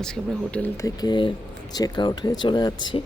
আজকে আমরা হোটেল থেকে চেক আউট হয়ে চলে যাচ্ছি।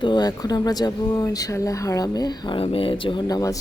তো এখন আমরা যাব ইনশাল্লাহ হারামে। হারামে জোহর নামাজ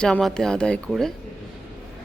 জামাতে আদায় করে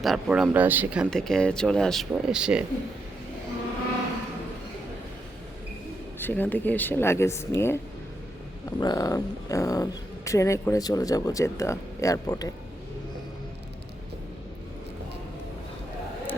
তারপর আমরা সেখান থেকে চলে আসব এসে। সেখান থেকে এসে লাগেজ নিয়ে আমরা ট্রেনে করে চলে যাব জেদ্দা এয়ারপোর্টে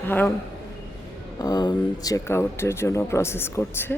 হারাম চেক আউটের জন্য প্রসেস করছে।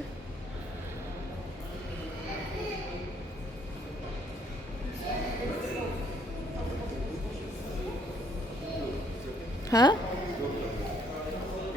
হ্যাঁ?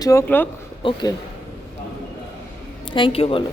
Two o'clock okay thank you বলো।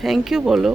থ্যাংক ইউ বলো।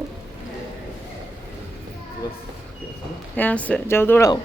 হ্যাঁ আছে। যাও, দৌড়াও।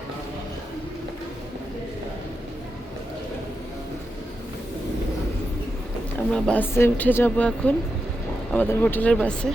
আমরা বাসে উঠে যাব এখন, আমাদের হোটেলের বাসে।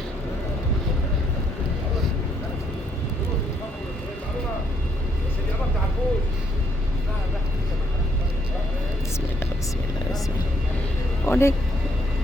অনেক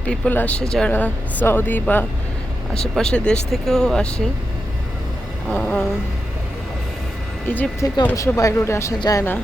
পিপল আসে যারা সৌদি বা আশেপাশে দেশ থেকেও আসে ইজিপ্ট থেকে অবশ্য বাইরে আসা যায় না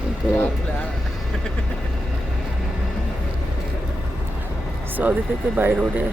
কিন্তু সৌদি থেকে বাই রোডে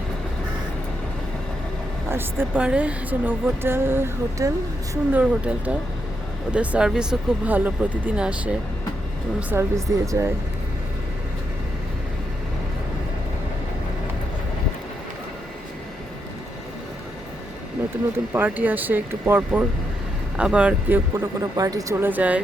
আসতে পারে যে নোভোটেল হোটেল সুন্দর হোটেলটা। ওদের সার্ভিসও খুব ভালো, প্রতিদিন আসে, রুম সার্ভিস দিয়ে যায়। নতুন নতুন পার্টি আসে একটু পরপর আবার কেউ কোনো কোনো পার্টি চলে যায়।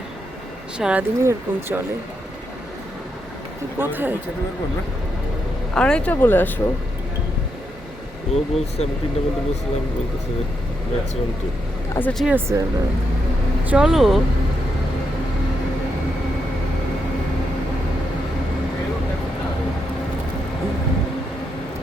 সারাদিনই এরকম চলে। কোথায়? আড়াইটা বলে আসো। ও বলছে আমি তিনটা বলতে বলছিলাম বলতেছে ম্যাক্সিমাম টু আচ্ছা ঠিক আছে চলো।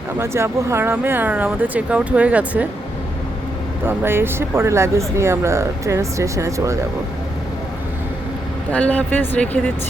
আমরা যাব হারামে আর আমাদের চেক আউট হয়ে গেছে। তো আমরা এসে পরে লাগেজ নিয়ে আমরা ট্রেন স্টেশনে চলে যাব। আল্লাহ হাফিজ রেখে দিচ্ছি।